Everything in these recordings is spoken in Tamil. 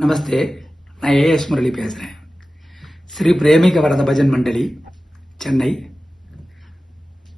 நமஸ்தே நான் ஏஎஸ் முரளி பேசுகிறேன் ஸ்ரீ பிரேமிக வரத பஜன் மண்டலி சென்னை.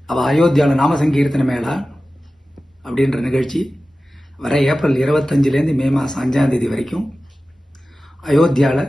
அவள் அயோத்தியாவில் நாம சங்கீர்த்தன மேளா அப்படின்ற நிகழ்ச்சி வர ஏப்ரல் இருபத்தஞ்சிலேருந்து மே மாதம் அஞ்சாம் தேதி வரைக்கும் அயோத்தியாவில்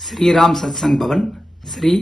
ஸ்ரீராம் சத்சங் பவன் ஸ்ரீ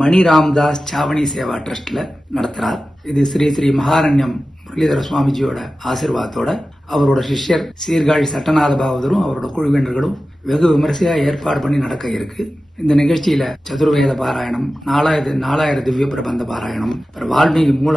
மணிராம்தாஸ் சாவணி சேவா ட்ரஸ்ட்டில் நடத்துகிறார் இது ஸ்ரீ ஸ்ரீ மகாரண்யம் முரளிதர சுவாமிஜியோட ஆசிர்வாதத்தோட அவரோட சிஷ்யர் சீர்காழி சட்டநாத பாவதரும் அவரோட குழுவினர்களும் வெகு விமரிசையா ஏற்பாடு பண்ணி நடக்க இருக்கு. இந்த நிகழ்ச்சியில சதுர்வேத பாராயணம் நாலாயிரத்து நாலாயிரம் திவ்ய பிரபந்த பாராயணம் அப்புறம் வால்மீகி மூல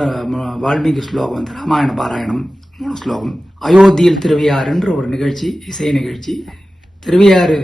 வால்மீகி ஸ்லோகம் வந்து ராமாயண பாராயணம் மூல ஸ்லோகம் அயோத்தியில் திருவையாறுன்ற ஒரு நிகழ்ச்சி இசை நிகழ்ச்சி திருவையாறு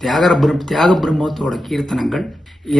தியாகர பிரம்- தியாக பிரம்மத்தோட கீர்த்தனங்கள்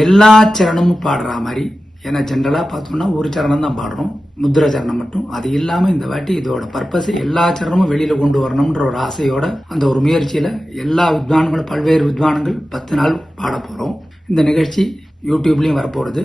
எல்லா சரணமும் பாடுற மாதிரி ஏன்னா ஜென்ரலாக பார்த்தோம்னா ஒரு சரணம் தான் பாடுறோம். முத்திர சரணம் மட்டும். அது இல்லாமல் இந்த வாட்டி இதோட பர்பஸ் எல்லா சரணமும் வெளியில் கொண்டு வரணும்ன்ற ஒரு ஆசையோட அந்த ஒரு முயற்சியில் எல்லா வித்வான்களும் பல்வேறு வித்வானங்கள் பத்து நாள் பாட போகிறோம் இந்த நிகழ்ச்சி யூடியூப்லேயும் வரப்போகிறது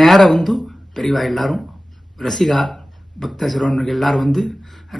நேரம் வந்து பெரியவா எல்லாரும் ரசிகா பக்த சிறுவன்கள் எல்லாரும் வந்து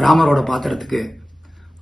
ராமரோட பாத்திரத்துக்கு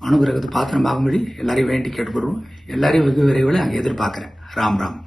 அனுகிரகத்தை பாத்திரமாகும்படி எல்லாரையும் வேண்டி கேட்டுக்கொள்வோம். எல்லாரையும் வெகு விரைவில் அங்கே எதிர்பார்க்குறேன். ராம் ராம்.